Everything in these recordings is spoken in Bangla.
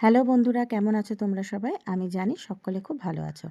হ্যালো বন্ধুরা, কেমন আছো তোমরা সবাই? আমি জানি সকলে খুব ভালো আছো।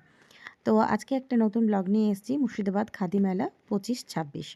তো আজকে একটা নতুন ব্লগ নিয়ে এসেছি, মুর্শিদাবাদ খাদি মেলা পঁচিশ ছাব্বিশ।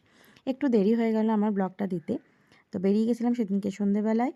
একটু দেরি হয়ে গেল আমার ব্লগটা দিতে। তো বেরিয়ে গেছিলাম সেদিনকে সন্ধেবেলায়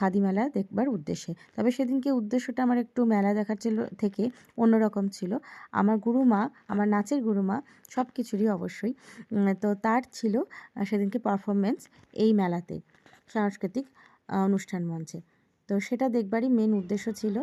খাদি মেলা দেখবার উদ্দেশ্যে। তবে সেদিনকে উদ্দেশ্যটা আমার একটু মেলা দেখার ছিল, থেকে অন্যরকম ছিল। আমার গুরুমা, আমার নাচের গুরুমা সব কিছুরই অবশ্যই তো তার ছিল সেদিনকে পারফরমেন্স এই মেলাতে, সাংস্কৃতিক অনুষ্ঠান মঞ্চে। তো সেটা দেখবারই মেন উদ্দেশ্য ছিল।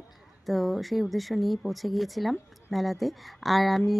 তো সেই উদ্দেশ্য নিয়েই পৌঁছে গিয়েছিলাম মেলাতে। আর আমি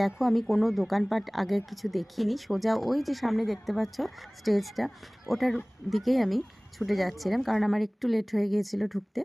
দেখো আমি কোনো দোকানপাট আগে কিছু দেখিনি। সোজা ওই যে সামনে দেখতে পাচ্ছ স্টেজটা, ওটার দিকেই আমি ছুটে যাচ্ছিলাম কারণ আমার একটু লেট হয়ে গিয়েছিল ঢুকতে।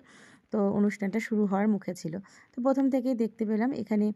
তো অনুষ্ঠানটা শুরু হওয়ার মুখে ছিল। তো প্রথম থেকেই দেখতে পেলাম এখানে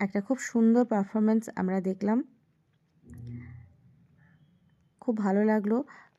একটা খুব সুন্দর পারফরমেন্স আমরা দেখলাম। খুব ভালো লাগল।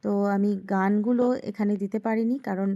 তো আমি গানগুলো এখানে দিতে পারিনি কারণ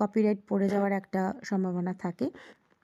কপিরাইট পড়ে যাওয়ার একটা সম্ভাবনা থাকে।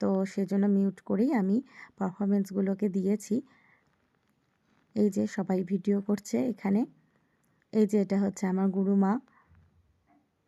তো সেজন্য মিউট করেই আমি পারফরমেন্সগুলোকে দিয়েছি। এই যে সবাই ভিডিও করছে এখানে। এই যে এটা হচ্ছে আমার গুরুমা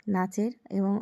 নাচের এবং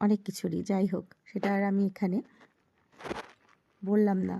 অনেক কিছুরই, যাই হোক, সেটা আর আমি এখানে বললাম না।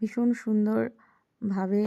ভীষণ সুন্দরভাবে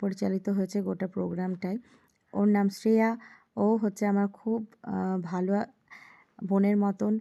পরিচালিত হয়েছে গোটা প্রোগ্রামটাই। ওর নাম শ্রেয়া। ও হচ্ছে আমার খুব ভালো বোনের মতন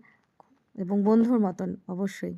এবং বন্ধুর মতন অবশ্যই।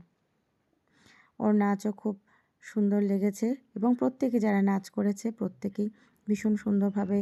ওর নাচও খুব সুন্দর লেগেছে এবং প্রত্যেকে যারা নাচ করেছে প্রত্যেকেই ভীষণ সুন্দরভাবে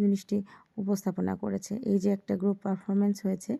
জিনিসটি উপস্থাপনা করেছে। এই যে একটা গ্রুপ পারফরমেন্স হয়েছে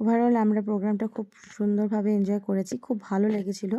ওভারঅল আমরা প্রোগ্রামটা খুব সুন্দরভাবে এনজয় করেছি। খুব ভালো লেগেছিল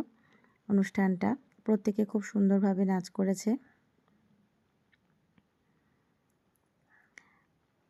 অনুষ্ঠানটা। প্রত্যেকে খুব সুন্দরভাবে নাচ করেছে।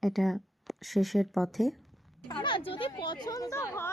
এটা শেষের পথে।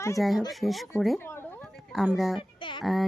তো যাই হোক শেষ করে আমরা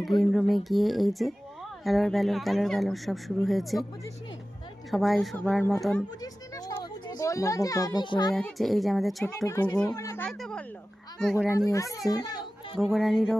গ্রিন রুমে গিয়ে এই যে ক্যালোর ব্যালোর ক্যালোর ব্যালোর সব শুরু হয়েছে। সবাই সবার মতন বক বক বক করে যাচ্ছে এই যে আমাদের ছোট্ট গোগো। তাই তো বলল। গোগো রানী এসছে। গোগো রানীরও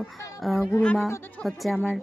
গুরুমা হচ্ছে আমার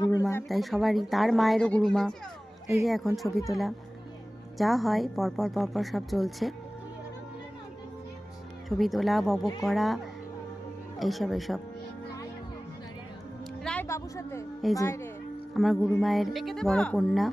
গুরুমা? তাই সবারই তার মায়েরও গুরুমা। এই যে এখন ছবি তোলা। যা হয় পরপর পরপর সব চলছে। ছবি তোলা বক করা এইসব এইসব। এই যে আমার গুরুমায়ের ডেকে দেবো? বড় কন্যা।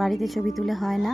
বাড়িতে ছবি তুলে হয় না।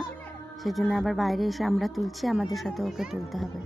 সেজন্য আবার বাইরে এসে আমরা তুলছি আমাদের সাথে ওকে তুলতে হবে।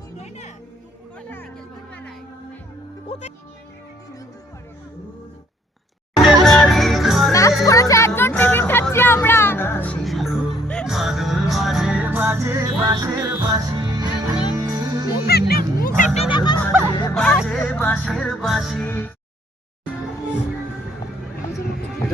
নাচ করেছে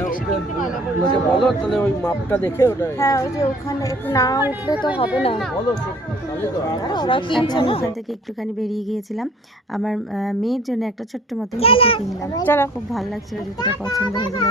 ওকে বলো তাহলে ওই মাপটা দেখে ওটা হ্যাঁ ওই যে ওখানে না উঠলে তো হবে না। বলো তাহলে তো ওরা কিনছে না? ওখান থেকে একটুখানি বেরিয়ে গিয়েছিলাম। আমার মেয়ের জন্য একটা ছোট্ট মতন জুতো কিনলাম। চলো খুব ভালো লাগছিল জুতোটা পছন্দ হয়েছিল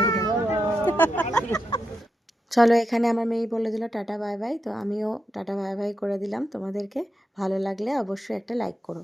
চলো এখানে আমার মেয়ে বলে দিল টাটা বাই বাই। তো আমিও টাটা বাই বাই করে দিলাম। তোমাদেরকে ভালো লাগলে অবশ্যই একটা লাইক করো।